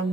I'll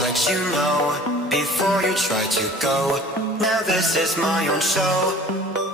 let you know before you try to go. Now this is my own show.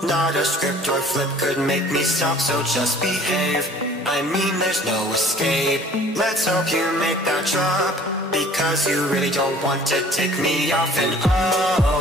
Not a script or flip could make me stop, so just behave. I mean, there's no escape. Let's hope you make that drop. Because you really don't want to take me off, and oh.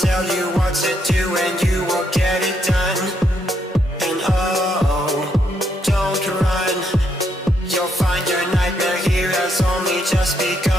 Tell you what to do and you won't get it done. And oh, don't run. You'll find your nightmare here has only just begun.